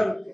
ವೃತ್ತಿ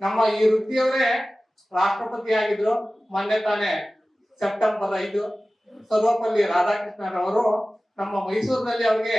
ನಮ್ಮ ಈ ವೃತ್ತಿಯವರೇ ರಾಷ್ಟ್ರಪತಿ ಆಗಿದ್ರು, ಮೊನ್ನೆ ತಾನೇ ಸೆಪ್ಟೆಂಬರ್ ಐದು ಸರ್ವಪಲ್ಲಿ ರಾಧಾಕೃಷ್ಣರವರು ನಮ್ಮ ಮೈಸೂರಿನಲ್ಲಿ ಅವ್ರಿಗೆ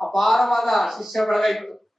ಅಪಾರವಾದ ಶಿಷ್ಯ ಬಳಗ ಇತ್ತು.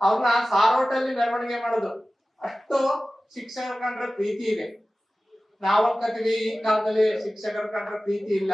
ಅವ್ರನ್ನ ಸಾರೋಟಲ್ಲಿ ಮೆರವಣಿಗೆ ಮಾಡೋದು. ಅಷ್ಟು ಶಿಕ್ಷಕರ ಕಂಡ್ರೆ ಪ್ರೀತಿ ಇದೆ. ನಾವು ಈ ಕಾಲದಲ್ಲಿ ಶಿಕ್ಷಕರ ಕಂಡ್ರೆ ಪ್ರೀತಿ ಇಲ್ಲ.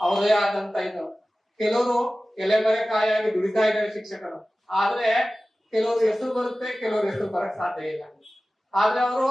ಅವರೇ ಆದಂತ ಇದು. ಕೆಲವರು ಎಲೆಮರೆಕಾಯಾಗಿ ದುಡಿತಾ ಇದ್ದಾರೆ ಶಿಕ್ಷಕರು. ಆದ್ರೆ ಕೆಲವರು ಹೆಸರು ಬರುತ್ತೆ ಕೆಲವರು ಹೆಸರು ಬರಕ್ ಸಾಧ್ಯ ಇಲ್ಲ ಆದ್ರೆ ಅವರು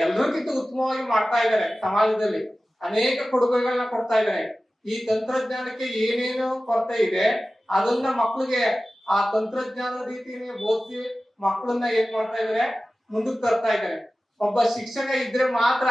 ಎಲ್ಲರಿಗಿಂತ ಉತ್ತಮವಾಗಿ ಮಾಡ್ತಾ ಇದ್ದಾರೆ ಸಮಾಜದಲ್ಲಿ ಅನೇಕ ಕೊಡುಗೆಗಳನ್ನ ಕೊಡ್ತಾ ಇದ್ದಾರೆ ಈ ತಂತ್ರಜ್ಞಾನಕ್ಕೆ ಏನೇನು ಕೊರತೆ ಇದೆ ಅದನ್ನ ಮಕ್ಕಳಿಗೆ ಆ ತಂತ್ರಜ್ಞಾನ ರೀತಿನೇ ಬೋಧಿಸಿ ಮಕ್ಕಳನ್ನ ಏನ್ ಮಾಡ್ತಾ ಇದಾರೆ ಮುಂದಕ್ಕೆ ತರ್ತಾ ಇದ್ದಾರೆ ಒಬ್ಬ ಶಿಕ್ಷಕ ಇದ್ರೆ ಮಾತ್ರ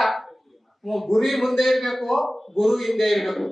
ಗುರಿ ಮುಂದೆ ಇರ್ಬೇಕು ಗುರು ಹಿಂದೆ ಇರ್ಬೇಕು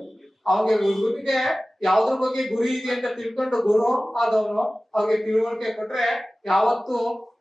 ಅವ್ನಿಗೆ ಗುರುವಿಗೆ ಯಾವ್ದ್ರ ಬಗ್ಗೆ ಗುರಿ ಇದೆ ಅಂತ ತಿಳ್ಕೊಂಡು ಗುರು ಆದವನು ಅವ್ರಿಗೆ ತಿಳುವಳಿಕೆ ಕೊಟ್ರೆ ಯಾವತ್ತು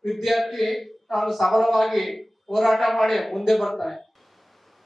ವಿದ್ಯಾರ್ಥಿ ಅವನು ಸಬಲವಾಗಿ ಹೋರಾಟ ಮಾಡಿ ಮುಂದೆ ಬರ್ತಾನೆ.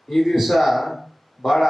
ಈ ದಿವಸ ಬಹಳ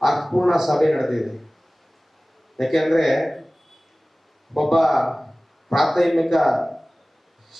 ಅರ್ಥಪೂರ್ಣ ಸಭೆ ನಡೆದಿದೆ. ಯಾಕೆಂದ್ರೆ ಒಬ್ಬ ಪ್ರಾಥಮಿಕ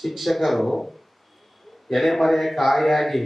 ಶಿಕ್ಷಕರು ಎಲೆಮರೆಯ ಕಾಯಿಯಾಗಿ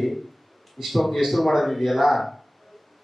ಇಷ್ಟೊಂದು ಹೆಸರು ಮಾಡೋದಿದೆಯಲ್ಲ,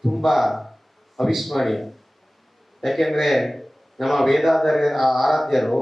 ತುಂಬ ಅವಿಸ್ಮರಣೀಯ. ಯಾಕೆಂದ್ರೆ ನಮ್ಮ ವೇದಾಧಾರ ಆರಾಧ್ಯರು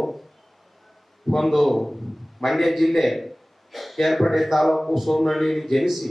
ಒಂದು ಮಂಡ್ಯ ಜಿಲ್ಲೆ ಕೇರ್ಪೇಟೆ ತಾಲೂಕು ಸೋಮನಹಳ್ಳಿಯಲ್ಲಿ ಜನಿಸಿ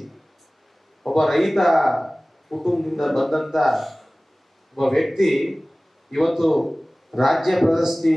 ಒಬ್ಬ ರೈತ ಕುಟುಂಬದಿಂದ ಬಂದಂತ ಒಬ್ಬ ವ್ಯಕ್ತಿ ಇವತ್ತು ರಾಜ್ಯ ಪ್ರಶಸ್ತಿ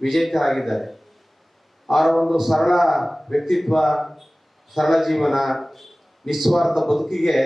ವಿಜೇತರಾಗಿದ್ದಾರೆ ಅವರ ಒಂದು ಸರಳ ವ್ಯಕ್ತಿತ್ವ, ಸರಳ ಜೀವನ, ನಿಸ್ವಾರ್ಥ ಬದುಕಿಗೆ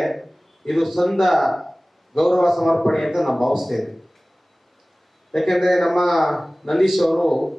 ಇದು ಸಂದ ಗೌರವ ಸಮರ್ಪಣೆ ಅಂತ ನಾವು ಭಾವಿಸ್ತೇವೆ. ಯಾಕೆಂದ್ರೆ ನಮ್ಮ ನಂದೀಶ್ ಅವರು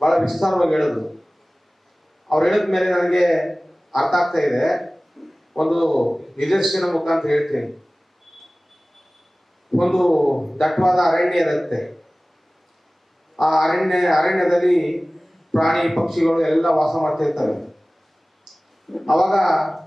ಬಹಳ ವಿಸ್ತಾರವಾಗಿ ಹೇಳಿದ್ರು. ಅವ್ರು ಹೇಳಿದ ಮೇಲೆ ನನಗೆ ಅರ್ಥ ಆಗ್ತಾ ಇದೆ. ಒಂದು ನಿದರ್ಶನ ಮುಖಾಂತರ ಹೇಳ್ತೀನಿ. ಒಂದು ದಟ್ಟವಾದ ಅರಣ್ಯ ಇರುತ್ತೆ. ಆ ಅರಣ್ಯ, ಅರಣ್ಯದಲ್ಲಿ ಪ್ರಾಣಿ, ಪಕ್ಷಿಗಳು ಎಲ್ಲ ವಾಸ ಮಾಡ್ತಾ ಇರ್ತವೆ. ಅವಾಗ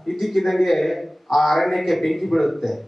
ಇದ್ದಕ್ಕಿದ್ದಂಗೆ ಆ ಅರಣ್ಯಕ್ಕೆ ಬೆಂಕಿ ಬೀಳುತ್ತೆ.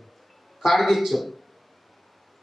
ಕಾಡ್ಗಿಚ್ಚು.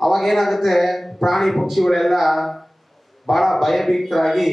ಅವಾಗ ಏನಾಗುತ್ತೆ? ಪ್ರಾಣಿ ಪಕ್ಷಿಗಳೆಲ್ಲ ಬಹಳ ಭಯಭೀತರಾಗಿ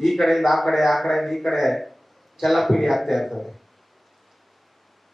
ಈ ಕಡೆಯಿಂದ ಆ ಕಡೆ, ಆ ಕಡೆಯಿಂದ ಈ ಕಡೆ ಚೆಲ್ಲಪಿಡಿ ಆಗ್ತಾ ಇರ್ತವೆ.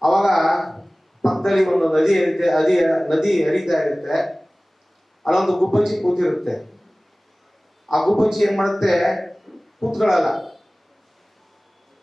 ಅವಾಗ ಪಕ್ಕದಲ್ಲಿ ಒಂದು ನದಿ ಇರುತ್ತೆ ನದಿ ನದಿ ಹರಿತಾ ಇರುತ್ತೆ. ಅಲ್ಲೊಂದು ಗುಬ್ಬಚ್ಚಿ ಕೂತಿರುತ್ತೆ. ಆ ಗುಬ್ಬಚ್ಚಿ ಏನ್ ಮಾಡುತ್ತೆ? ಕೂತ್ಕೊಳ್ಳಲ್ಲ.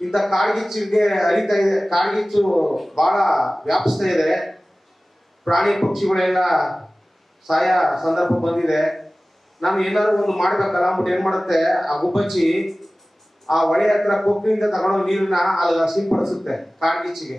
ಇಂಥ ಕಾಡ್ಗಿಚ್ಚಿಗೆ ಹರಿತಾ ಇದೆ, ಕಾಡ್ಗಿಚ್ಚು ಬಹಳ ವ್ಯಾಪಿಸ್ತಾ ಇದೆ. ಪ್ರಾಣಿ ಪಕ್ಷಿಗಳೆಲ್ಲ ಸಾಯ ಸಂದರ್ಭ ಬಂದಿದೆ. ನಾನು ಏನಾದ್ರು ಒಂದು ಮಾಡ್ಬೇಕಲ್ಲ, ಅಂದ್ಬಿಟ್ಟು ಏನ್ ಮಾಡುತ್ತೆ? ಆ ಗುಬ್ಬಚ್ಚಿ ಆ ಹೊಳೆ ಹತ್ರ ಕೊಕ್ಕಿನಿಂದ ತಗೊಂಡೋ ನೀರನ್ನ ಅಲ್ಲಿ ಸಿಂಪಡಿಸುತ್ತೆ ಕಾಡ್ಗಿಚ್ಚಿಗೆ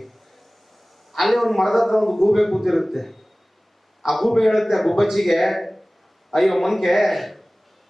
ಅಲ್ಲಿ ಒಂದು ಮರದ ಹತ್ರ ಒಂದು ಗೂಬೆ ಕೂತಿರುತ್ತೆ. ಆ ಗೂಬೆ ಹೇಳುತ್ತೆ ಗುಬ್ಬಚ್ಚಿಗೆ, ಅಯ್ಯೋ ಮಂಕೆ,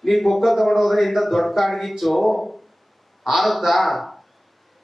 ನೀನ್ ಬೊಕ್ಕ ತಗೊಂಡೋದ್ರೆ ಇಂಥ ದೊಡ್ಡ ಕಾಡ್ಗಿಚ್ಚು ಹಾರುತ್ತಾ?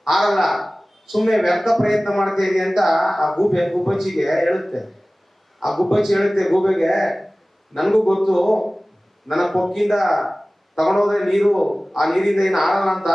ಹಾರಲ್ಲ ಸುಮ್ಮನೆ ವ್ಯರ್ಥ ಪ್ರಯತ್ನ ಮಾಡ್ತಾ ಅಂತ ಆ ಗೂಬೆ ಗುಬ್ಬಚ್ಚಿಗೆ ಹೇಳುತ್ತೆ. ಆ ಗುಬ್ಬಚ್ಚಿ ಹೇಳುತ್ತೆ, ಗೂಬೆಗೆ ನನಗೂ ಗೊತ್ತು, ನನ್ನ ಪೊಕ್ಕಿಂದ ತಗೊಂಡೋದ್ರೆ ನೀರು, ಆ ನೀರಿಂದ ಏನು ಆಡಲ್ಲ ಅಂತ.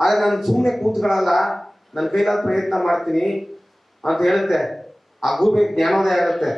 ಆದ್ರೆ ನಾನು ಸುಮ್ಮನೆ ಕೂತ್ಕೊಳ್ಳಲ್ಲ, ನನ್ನ ಕೈಲಾದ ಪ್ರಯತ್ನ ಮಾಡ್ತೀನಿ ಅಂತ ಹೇಳುತ್ತೆ. ಆ ಗೂಬೆ ಜ್ಞಾನೋದಯ ಆಗುತ್ತೆ.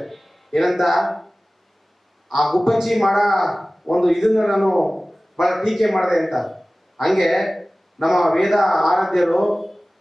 ಏನಂತ? ಆ ಗುಬ್ಬಚ್ಚಿ ಮಾಡ ಒಂದು ಇದನ್ನ ನಾನು ಬಹಳ ಟೀಕೆ ಮಾಡಿದೆ ಅಂತ. ಹಂಗೆ ನಮ್ಮ ವೇದ ಆರಾಧ್ಯರು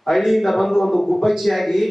ಹಳ್ಳಿಯಿಂದ ಬಂದು ಒಂದು ಗುಬ್ಬಚ್ಚಿಯಾಗಿ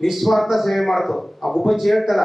ನಿಸ್ವಾರ್ಥ ಸೇವೆ ಮಾಡ್ತು. ಆ ಗುಬ್ಬಚ್ಚಿ ಹೇಳ್ತಲ್ಲ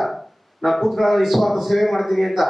ನಾ ಕೂತ್ಕೊಳ್ಳೋ ನಿಸ್ವಾರ್ಥ ಸೇವೆ ಮಾಡ್ತೀನಿ ಅಂತ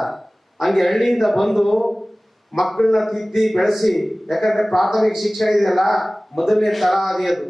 ಹಂಗೆ ಹಳ್ಳಿಯಿಂದ ಬಂದು ಮಕ್ಕಳನ್ನ ತಿದ್ದಿ ಬೆಳೆಸಿ, ಯಾಕಂದ್ರೆ ಪ್ರಾಥಮಿಕ ಶಿಕ್ಷಣ ಇದೆಯಲ್ಲ, ಮೊದಲನೇ ತಲಾದಿ ಅದು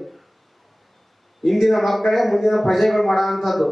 ಇಂದಿನ ಮಕ್ಕಳೇ ಮುಂದಿನ ಪ್ರಜೆಗಳು ಮಾಡೋ ಅಂಥದ್ದು.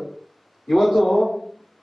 ಇವತ್ತು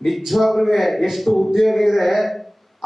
ನಿಜವಾಗ್ಲೂ ಎಷ್ಟು ಉದ್ಯೋಗ ಇದೆ,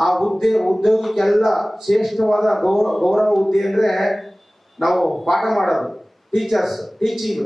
ಆ ಹುದ್ದೆ ಉದ್ಯೋಗಕ್ಕೆಲ್ಲ ಶ್ರೇಷ್ಠವಾದ ಗೌರವ ಗೌರವ ಹುದ್ದೆ ಅಂದ್ರೆ ನಾವು ಪಾಠ ಮಾಡೋದು ಟೀಚರ್ಸ್ ಟೀಚಿಂಗ್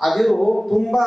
ಅದು ತುಂಬಾ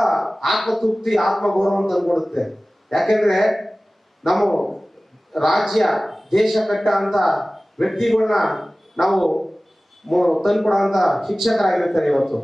ಆತ್ಮತೃಪ್ತಿ, ಆತ್ಮಗೌರವ ಅಂತ ಅನ್ಕೊಡುತ್ತೆ ಯಾಕೆಂದ್ರೆ ನಾವು ರಾಜ್ಯ, ದೇಶ ಕಟ್ಟ ಅಂತ ವ್ಯಕ್ತಿಗಳನ್ನ ನಾವು ತಂದ್ಕೊಡೋ ಅಂತ ಶಿಕ್ಷಕರಾಗಿರ್ತಾರೆ ಇವತ್ತು.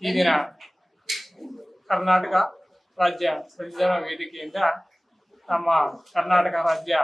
ಈ ದಿನ ಕರ್ನಾಟಕ ರಾಜ್ಯ ಸಂವಿಧಾನ ವೇದಿಕೆಯಿಂದ ನಮ್ಮ ಕರ್ನಾಟಕ ರಾಜ್ಯ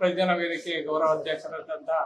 ಪ್ರತಿಜನ ವೇದಿಕೆ ಗೌರವ ಅಧ್ಯಕ್ಷರಾದಂತಹ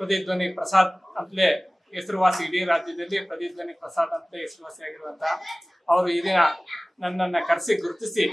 ಪ್ರತಿಧ್ವನಿ ಪ್ರಸಾದ್ ಅಂತಲೇ ಹೆಸರುವಾಸಿ ಇಡೀ ರಾಜ್ಯದಲ್ಲಿ ಪ್ರತಿಧ್ವನಿ ಪ್ರಸಾದ್ ಅಂತ ಹೆಸರುವಾಸಿಯಾಗಿರುವಂತಹ ಅವರು ಈ ದಿನ ನನ್ನನ್ನ ಕರೆಸಿ ಗುರುತಿಸಿ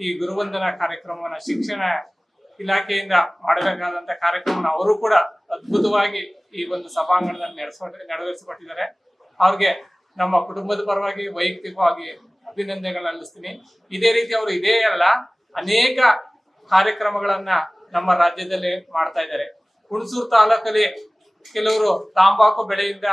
ಈ ಗುರುವಂದನಾ ಕಾರ್ಯಕ್ರಮವನ್ನು ಶಿಕ್ಷಣ ಇಲಾಖೆಯಿಂದ ಮಾಡಬೇಕಾದಂಥ ಕಾರ್ಯಕ್ರಮನ ಅವರು ಕೂಡ ಅದ್ಭುತವಾಗಿ ಈ ಒಂದು ಸಭಾಂಗಣದಲ್ಲಿ ನಡೆಸ ನೆರವೇರಿಸಿಕೊಟ್ಟಿದ್ದಾರೆ. ಅವ್ರಿಗೆ ನಮ್ಮ ಕುಟುಂಬದ ಪರವಾಗಿ, ವೈಯಕ್ತಿಕವಾಗಿ ಅಭಿನಂದನೆಗಳನ್ನು ಅಲ್ಲಿಸ್ತೀನಿ. ಇದೇ ರೀತಿ ಅವರು ಇದೇ ಅಲ್ಲ, ಅನೇಕ ಕಾರ್ಯಕ್ರಮಗಳನ್ನ ನಮ್ಮ ರಾಜ್ಯದಲ್ಲಿ ಮಾಡ್ತಾ ಇದ್ದಾರೆ. ಹುಣಸೂರು ತಾಲೂಕಲ್ಲಿ ಕೆಲವರು ತಾಂಬಾಕು ಬೆಳೆಯಿಂದ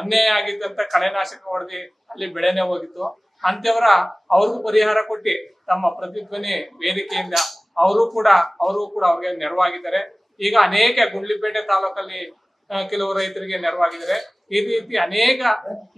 ಅನ್ಯಾಯ ಆಗಿದ್ದಂತ ಕಳೆನಾಶಕ ಹೊಡೆದಿ ಅಲ್ಲಿ ಬೆಳೆನೆ ಹೋಗಿತ್ತು. ಅಂತವರ ಅವ್ರಿಗೂ ಪರಿಹಾರ ಕೊಟ್ಟು ತಮ್ಮ ಪ್ರತಿಧ್ವನಿ ವೇದಿಕೆಯಿಂದ ಅವರು ಕೂಡ ಅವರು ಕೂಡ ಅವ್ರಿಗೆ ನೆರವಾಗಿದ್ದಾರೆ. ಈಗ ಅನೇಕ ಗುಂಡ್ಲಿಪೇಟೆ ತಾಲೂಕಲ್ಲಿ ಕೆಲವು ರೈತರಿಗೆ ನೆರವಾಗಿದ್ದಾರೆ. ಈ ರೀತಿ ಅನೇಕ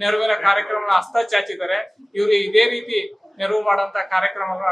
ನೆರವಿನ ಕಾರ್ಯಕ್ರಮಗಳ ಹಸ್ತ ಚಾಚಿದ್ದಾರೆ. ಇವರು ಇದೇ ರೀತಿ ನೆರವು ಮಾಡುವಂತ ಕಾರ್ಯಕ್ರಮಗಳ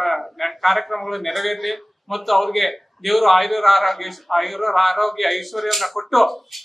ಕಾರ್ಯಕ್ರಮಗಳು ನೆರವೇರಲಿ ಮತ್ತು ಅವ್ರಿಗೆ ದೇವರು ಆಯುರ ಆರೋಗ್ಯ ಆಯುರ್ ಆರೋಗ್ಯ, ಐಶ್ವರ್ಯವನ್ನ ಕೊಟ್ಟು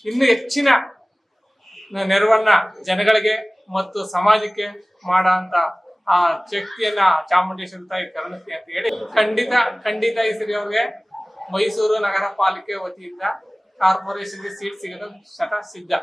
ಇನ್ನು ಹೆಚ್ಚಿನ ನೆರವನ್ನ ಜನಗಳಿಗೆ ಮತ್ತು ಸಮಾಜಕ್ಕೆ ಮಾಡಂತ ಆ ಶಕ್ತಿಯನ್ನ ಚಾಮುಂಡೇಶ್ವರಿ ತಾಯಿ ಕರುಣಿಸ್ತೀನಿ ಅಂತ ಹೇಳಿ ಖಂಡಿತ ಖಂಡಿತ ಈ ಸರಿ ಅವ್ರಿಗೆ ಮೈಸೂರು ನಗರ ಪಾಲಿಕೆ ವತಿಯಿಂದ ಕಾರ್ಪೊರೇಷನ್ಗೆ ಸೀಟ್ ಸಿಗೋದು ಶತ ಸಿದ್ಧ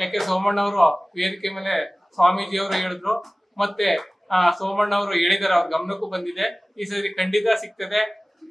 ಯಾಕೆ ಸೋಮಣ್ಣವರು ವೇದಿಕೆ ಮೇಲೆ ಸ್ವಾಮೀಜಿಯವರು ಹೇಳಿದ್ರು ಮತ್ತೆ, ಆ ಸೋಮಣ್ಣವರು ಹೇಳಿದ್ದಾರೆ, ಅವ್ರ ಗಮನಕ್ಕೂ ಬಂದಿದೆ. ಈ ಸರಿ ಖಂಡಿತ ಸಿಗ್ತದೆ.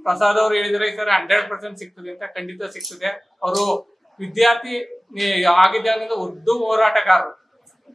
ಪ್ರಸಾದ್ ಅವರು ಹೇಳಿದ್ರೆ, ಸರ್ ಹಂಡ್ರೆಡ್ ಪರ್ಸೆಂಟ್ ಸಿಗ್ತದೆ ಅಂತ ಖಂಡಿತ ಸಿಗ್ತದೆ. ಅವರು ವಿದ್ಯಾರ್ಥಿ ಆಗಿದ್ದಾಗ ಉರ್ದು ಹೋರಾಟಗಾರರು.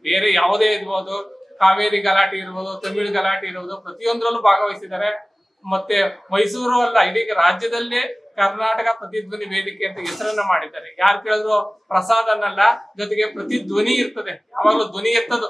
ಬೇರೆ ಯಾವುದೇ ಇರ್ಬೋದು, ಕಾವೇರಿ ಗಲಾಟೆ ಇರ್ಬೋದು, ತಮಿಳು ಗಲಾಟೆ ಇರ್ಬೋದು, ಪ್ರತಿಯೊಂದರಲ್ಲೂ ಭಾಗವಹಿಸಿದ್ದಾರೆ. ಮತ್ತೆ ಮೈಸೂರು ಅಲ್ಲ, ಇಡೀ ರಾಜ್ಯದಲ್ಲೇ ಕರ್ನಾಟಕ ಪ್ರತಿಧ್ವನಿ ವೇದಿಕೆ ಅಂತ ಹೆಸರನ್ನ ಮಾಡಿದ್ದಾರೆ. ಯಾರು ಕೇಳಿದ್ರು ಪ್ರಸಾದ ಅನ್ನಲ್ಲ ಜೊತೆಗೆ ಪ್ರತಿಧ್ವನಿ ಇರ್ತದೆ. ಯಾವಾಗಲೂ ಧ್ವನಿ ಎತ್ತದು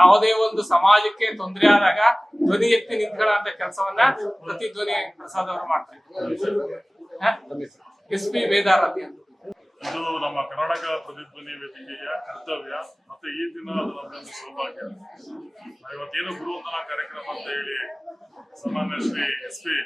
ಯಾವುದೇ ಒಂದು ಸಮಾಜಕ್ಕೆ ತೊಂದರೆ ಆದಾಗ ಧ್ವನಿ ಎತ್ತಿ ನಿಂತ್ಕೊಳ್ಳೋ ಕೆಲಸವನ್ನ ಪ್ರತಿಧ್ವನಿ ಪ್ರಸಾದ್ ಅವರು ಮಾಡ್ತಾರೆ. ಎಸ್ ಪಿ ವೇದಾರಾಧ್ಯ ಇದು ನಮ್ಮ ಕರ್ನಾಟಕ ಪ್ರತಿಧ್ವನಿ ವೇದಿಕೆಯ ಕರ್ತವ್ಯ. ಮತ್ತೆ ಈ ದಿನ ಅದು ನಮ್ದೊಂದು ಸೌಭಾಗ್ಯ. ಇವತ್ತೇನು ಗುರುವಂದನಾ ಕಾರ್ಯಕ್ರಮ ಅಂತ ಹೇಳಿ ಸಾಮಾನ್ಯ ಶ್ರೀ ಎಸ್ ಪಿ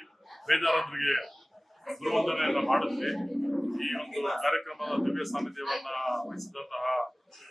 ಗುರುವಂದನೆಯನ್ನ ಮಾಡಿದ್ವಿ. ಈ ಒಂದು ಕಾರ್ಯಕ್ರಮದ ದಿವ್ಯ ಸಾನ್ನಿಧ್ಯವನ್ನ ವಹಿಸಿದಂತಹ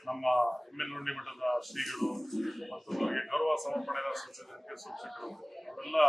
ನಮ್ಮ ಎಂ ಎಲ್ ಉಂಡಿ ಮಠದ ಶ್ರೀಗಳು ಮತ್ತು ಅವರಿಗೆ ಗೌರವ ಸಮರ್ಪಣೆಯ ಸೂಚನೆ ಸೂಚಕರು ಅವರೆಲ್ಲ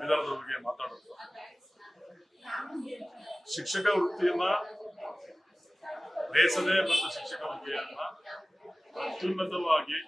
ವಿಧಾನದವರಿಗೆ ಬಗ್ಗೆ ಮಾತಾಡಿದ್ರು. ಶಿಕ್ಷಕ ವೃತ್ತಿಯನ್ನ, ಬೇಸದೆ ಮತ್ತು ಶಿಕ್ಷಕ ವೃತ್ತಿಯನ್ನ ಅತ್ಯುನ್ನತವಾಗಿ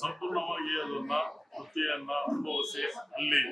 ಸಂಪೂರ್ಣವಾಗಿ ಅದನ್ನ ವೃತ್ತಿಯನ್ನ ಅನುಭವಿಸಿ ಅಲ್ಲಿ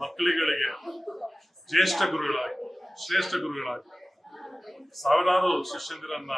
ಮಕ್ಕಳಿಗಳಿಗೆ ಜ್ಯೇಷ್ಠ ಗುರುಗಳಾಗಿ, ಶ್ರೇಷ್ಠ ಗುರುಗಳಾಗಿ, ಸಾವಿರಾರು ಶಿಷ್ಯಂದಿರನ್ನ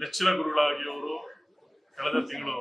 ನೆಚ್ಚಿನ ಗುರುಗಳಾಗಿ ಅವರು ಕಳೆದ ತಿಂಗಳು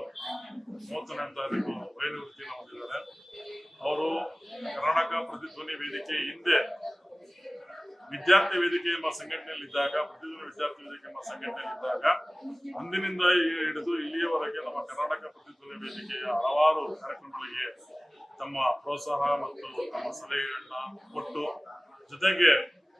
ಮೂವತ್ತನೇ ತಾರೀಕು ವೈನಿವೃತ್ತಿಯನ್ನು ಹೊಂದಿದ್ದಾರೆ. ಅವರು ಕರ್ನಾಟಕ ಪ್ರತಿಧ್ವನಿ ವೇದಿಕೆ ಹಿಂದೆ ವಿದ್ಯಾರ್ಥಿ ವೇದಿಕೆ ಎಂಬ ಸಂಘಟನೆಯಲ್ಲಿದ್ದಾಗ, ಪ್ರತಿದಿನ ವಿದ್ಯಾರ್ಥಿ ವೇದಿಕೆ ಎಂಬ ಸಂಘಟನೆಯಲ್ಲಿದ್ದಾಗ, ಅಂದಿನಿಂದ ಹಿಡಿದು ಇಲ್ಲಿಯವರೆಗೆ ನಮ್ಮ ಕರ್ನಾಟಕ ಪ್ರತಿಧ್ವನಿ ವೇದಿಕೆಯ ಹಲವಾರು ಕಾರ್ಯಕ್ರಮಗಳಿಗೆ ತಮ್ಮ ಪ್ರೋತ್ಸಾಹ ಮತ್ತು ತಮ್ಮ ಸಲಹೆಗಳನ್ನ ಕೊಟ್ಟು, ಜೊತೆಗೆ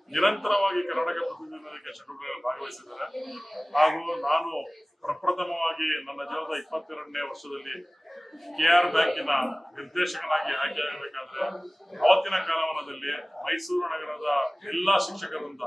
ನಿರಂತರವಾಗಿ ಕರ್ನಾಟಕ ಪ್ರತಿದಿನ ವೇದಿಕೆ ಚಟುವಟಿಕೆಗಳಲ್ಲಿ ಭಾಗವಹಿಸಿದ್ದಾರೆ. ಹಾಗೂ ನಾನು ಪ್ರಪ್ರಥಮವಾಗಿ ನನ್ನ ಜೀವನದ ಇಪ್ಪತ್ತೆರಡನೇ ವರ್ಷದಲ್ಲಿ ಕೆ ಆರ್ ಬ್ಯಾಂಕಿನ ನಿರ್ದೇಶಕನಾಗಿ ಆಯ್ಕೆಯಾಗಬೇಕಾದ್ರೆ ಅವತ್ತಿನ ಕಾಲಮಾನದಲ್ಲಿ ಮೈಸೂರು ನಗರದ ಎಲ್ಲಾ ಶಿಕ್ಷಕರಿಂದ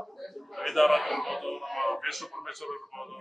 ಐದಾರಾಜ್ ಇರ್ಬೋದು, ನಮ್ಮ ಮೇಶ್ವರ ಪರಮೇಶ್ವರ್ ಇರ್ಬೋದು,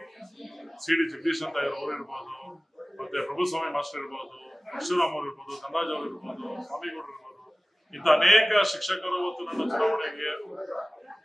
ಸಿ ಡಿ ಜಗದೀಶ್ ಅಂತ ಇರೋರು ಇರ್ಬೋದು, ಮತ್ತೆ ಪ್ರಭುಸ್ವಾಮಿ ಮಾಸ್ಟರ್ ಇರ್ಬೋದು, ಪರಶುರಾಮ್ ಅವರು ಇರ್ಬೋದು, ಧನರಾಜ್ ಅವರು ಇರ್ಬೋದು, ಸ್ವಾಮಿಗೌಡರು ಇರ್ಬೋದು, ಇಂಥ ಅನೇಕ ಶಿಕ್ಷಕರು ಅವತ್ತು ನನ್ನ ಚುನಾವಣೆಗೆ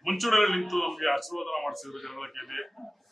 ಮುಂಚೂಣಿಯಲ್ಲಿ ನಿಂತು ನಮಗೆ ಆಶೀರ್ವಾದ ಮಾಡಿಸಿದ್ರು ಜನಗಳಿಕೆಯಲ್ಲಿ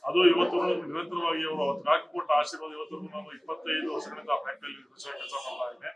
ಅದು ಇವತ್ತು ನಿರಂತರವಾಗಿ ಅವರು ಅವತ್ತು ಹಾಕಿಕೊಟ್ಟ ಆಶೀರ್ವಾದ ಇವತ್ತು ನಾನು ಇಪ್ಪತ್ತೈದು ವರ್ಷಗಳಿಂದ ಆ ಬ್ಯಾಂಕ್ನಲ್ಲಿ ಕೆಲಸ ಮಾಡ್ತಾ ಇದ್ದೇನೆ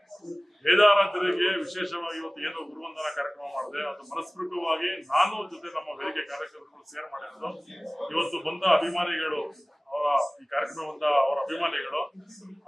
ವಿಶೇಷವಾಗಿ ಇವತ್ತು ಏನು ಗುರುವಂದನ ಕಾರ್ಯಕ್ರಮ ಮಾಡಿದೆ. ಅದು ಮನಸ್ಪೃತವಾಗಿ ನಾನು ಜೊತೆ ನಮ್ಮ ವೇದಿಕೆ ಕಾರ್ಯಕ್ರಮಗಳು ಸೇರ್ ಮಾಡಿರೋದು. ಇವತ್ತು ಬಂದ ಅಭಿಮಾನಿಗಳು ಅವರ ಈ ಕಾರ್ಯಕ್ರಮ ಬಂದ ಅವರ ಅಭಿಮಾನಿಗಳು.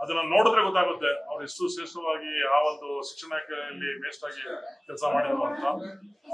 ಅದನ್ನ ನೋಡಿದ್ರೆ ಗೊತ್ತಾಗುತ್ತೆ ಅವ್ರು ಎಷ್ಟು ಶ್ರೇಷ್ಠವಾಗಿ ಆ ಒಂದು ಶಿಕ್ಷಣ ಇಲಾಖೆಯಲ್ಲಿ ವೇಸ್ಟ್ ಆಗಿ ಕೆಲಸ ಮಾಡಿದ್ರು ಅಂತ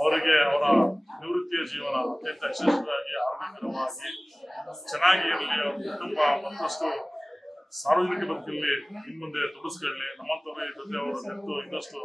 ಅವರಿಗೆ ಅವರ ನಿವೃತ್ತಿಯ ಜೀವನ ಅತ್ಯಂತ ಯಶಸ್ವಿಯಾಗಿ, ಆರೋಗ್ಯಕರವಾಗಿ, ಚೆನ್ನಾಗಿ ಇರಲಿ. ಅವ್ರ ಕುಟುಂಬ ಮತ್ತಷ್ಟು ಸಾರ್ವಜನಿಕ ಬದುಕಲ್ಲಿ ಇನ್ಮುಂದೆ ತೊಡಗಿಸ್ಕೊಳ್ಳಿ. ನಮ್ಮಂತವ್ರ ಜೊತೆ ಅವರು ನಿಂತು ಇನ್ನಷ್ಟು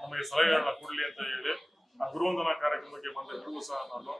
ನಮಗೆ ಸಲಹೆಗಳನ್ನ ಕೊಡ್ಲಿ ಅಂತ ಹೇಳಿ ಆ ಗುರುವಂದನಾ ಕಾರ್ಯಕ್ರಮಕ್ಕೆ ಬಂದ ಸಹ ನಾನು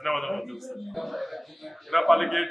ಧನ್ಯವಾದಗಳನ್ನು ತಿಳಿಸ್ತೇನೆ. ನಗರ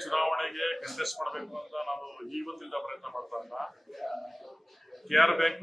ಚುನಾವಣೆಗೆ ಕಂಟೆಸ್ಟ್ ಮಾಡಬೇಕು ಅಂತ ನಾನು ಇವತ್ತಿಂದ ಪ್ರಯತ್ನ ಮಾಡ್ತಾ ಇಲ್ಲ. ಕೆ ಆರ್ ಬ್ಯಾಂಕ್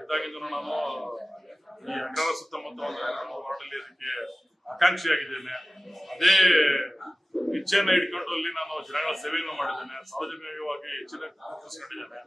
ಇದ್ದಾಗಿಂದ ನಾನು ಈ ಅಗ್ರಹ ಸುತ್ತಮುತ್ತ ಒಂದು ವಾರ್ಡಲ್ಲಿ ಅದಕ್ಕೆ ಆಕಾಂಕ್ಷಿಯಾಗಿದ್ದೇನೆ. ಅದೇ ಇಚ್ಛೆಯನ್ನ ಇಟ್ಕೊಂಡು ಅಲ್ಲಿ ನಾನು ಜನಗಳ ಸೇವೆಯನ್ನು ಮಾಡಿದ್ದೇನೆ. ಸಾರ್ವಜನಿಕವಾಗಿ ಹೆಚ್ಚಿನ ಗುರುತಿಸಿಕೊಂಡಿದ್ದೇನೆ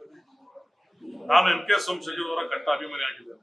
ನಾನು ಎಂ ಕೆ ಸೋಮಶೇಖರ್ ಅವರ ಕಟ್ಟ ಅಭಿಮಾನಿ ಆಗಿದ್ದೇನೆ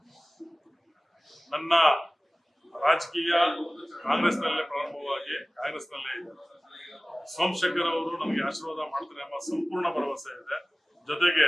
ನನ್ನ ರಾಜಕೀಯ ಕಾಂಗ್ರೆಸ್ನಲ್ಲೇ ಪ್ರಾರಂಭವಾಗಿ ಕಾಂಗ್ರೆಸ್ನಲ್ಲೇ ಇದೆ. ಸೋಮಶೇಖರ್ ಅವರು ನಮಗೆ ಆಶೀರ್ವಾದ ಮಾಡ್ತಾರೆ ಎಂಬ ಸಂಪೂರ್ಣ ಭರವಸೆ ಇದೆ. ಜೊತೆಗೆ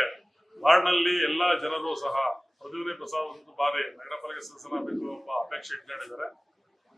ವಾರ್ಡ್ನಲ್ಲಿ ಎಲ್ಲಾ ಜನರು ಸಹ ಪ್ರತಿನಿಧಿ ಪ್ರಸಾದ್ ಒಂದು ಬಾರಿ ನಗರ ಪಾಲಿಕೆ ಸದಸ್ಯರಾಗಬೇಕು ಎಂಬ ಅಪೇಕ್ಷೆ ಇಟ್ಕೊಂಡಿದ್ದಾರೆ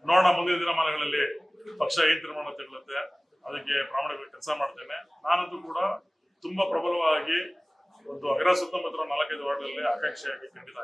ನೋಡೋಣ, ಮುಂದಿನ ದಿನಮಾನಗಳಲ್ಲಿ ಪಕ್ಷ ಏನ್ ತೀರ್ಮಾನ ತಗೊಳ್ಳುತ್ತೆ, ಅದಕ್ಕೆ ಪ್ರಾಮಾಣಿಕವಾಗಿ ಕೆಲಸ ಮಾಡ್ತೇನೆ. ನಾನಂತೂ ಕೂಡ ತುಂಬಾ ಪ್ರಬಲವಾಗಿ ಒಂದು ಅಗ್ರ ಸುತ್ತಮುತ್ತಲ ನಾಲ್ಕೈದು ವಾರ್ಡ್ನಲ್ಲಿ ಆಕಾಂಕ್ಷೆಯಾಗಿ ಖಂಡಿತ.